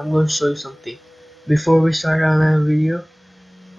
I'm going to show you something. Before we start on our video,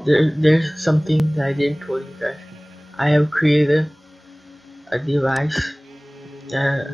there, there's something that I didn't tell you guys. I have created a device that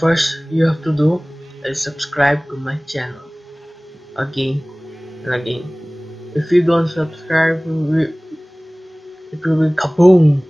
first you have to do is subscribe to my channel again and again. If you don't subscribe, it will be kaboom!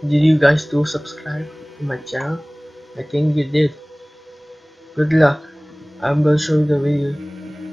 Did you guys do subscribe to my channel? I think you did. Good luck. I'm gonna show you the video.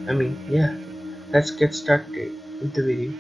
I mean, yeah. Let's get started with the video.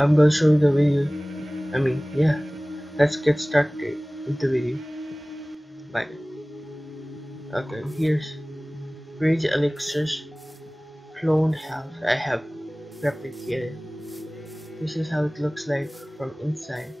I'm gonna show you the video. I mean, yeah. Let's get started with the video. Bye. Okay, here's Rage Elixir's cloned house I have replicated. This is how it looks like from inside.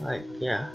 Like, yeah.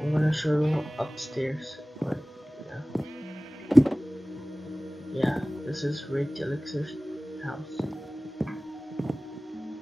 I'm gonna show you upstairs. But, yeah. Yeah, this is Rage Elixir's house.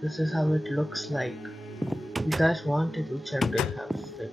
This is how it looks like. You guys wanted to check this house. Like,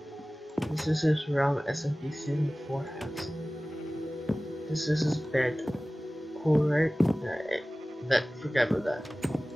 this is his SMP season 4 house. This is his bed. Cool, right? Yeah, that, forget about that.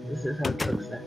This is how it looks like.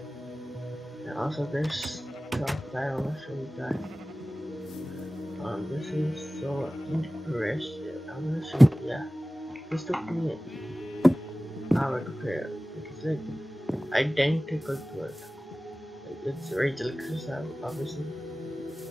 And also there's stuff that I want to show you guys. Um, this is so interesting. I'm gonna show you, yeah. This took me an hour to prepare. It's like identical to it. Like, it's Rage Elixir, obviously.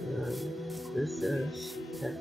And this is the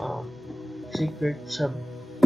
um secret sub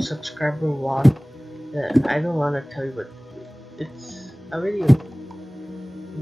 subscriber one that I don't want to tell you, but it's a video.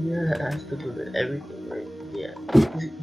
Yeah, has to do with everything, right? Yeah,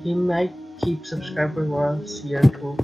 he might keep subscriber worlds here too.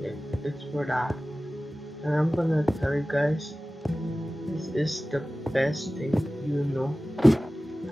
Yeah, it's for that. And I'm gonna tell you guys, this is the best thing you know.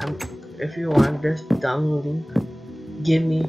I'm, if you want this download link, give me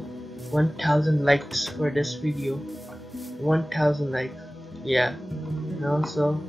1000 likes for this video. 1000 likes, yeah. And also,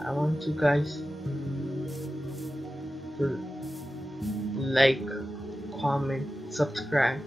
I want you guys to like, comment, subscribe,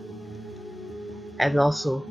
and also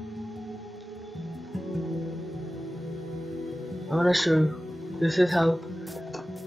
I want to show you this is how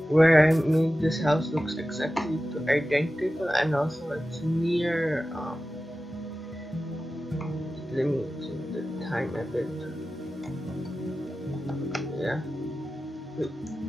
where I made this house looks exactly identical and also it's near um change the time a bit yeah Wait.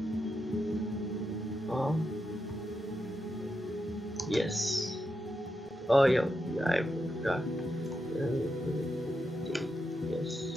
Yes. Oh yeah, I forgot. Yes.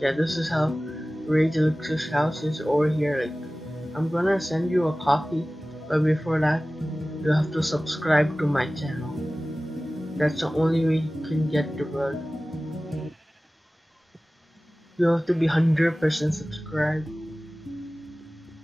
Yeah this is how Rage Elixir's house is over here. Like I'm gonna send you a copy but before that you have to subscribe to my channel. That's the only way you can get the world. You have to be 100% subscribed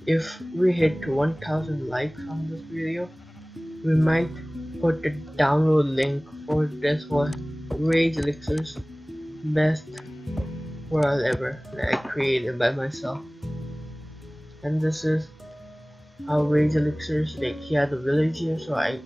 if we hit 1000 likes on this video we might put the download link for this one. Rage Elixir's best world ever that I created by myself. And this is how Rage Elixirs like he had a village here so I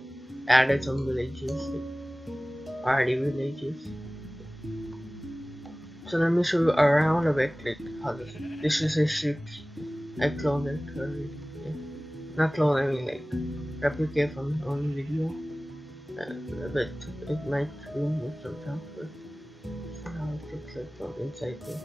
added some villages like party villages. So let me show you around a bit like how this this is a ship I cloned it already yeah. not clone I mean like replicate from my own video. Uh, but it might remove sometimes but how it looks like from inside there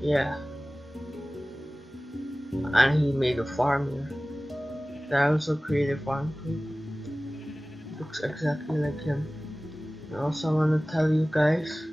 yeah. And he made a farm here. That I also created farm too looks exactly like him. And also want to tell you guys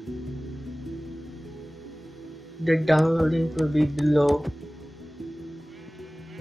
the download link will be below.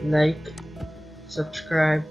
Like subscribe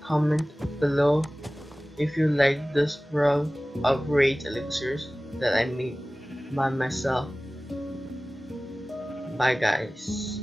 comment below. If you like this world of rage elixirs that I made by myself. Bye guys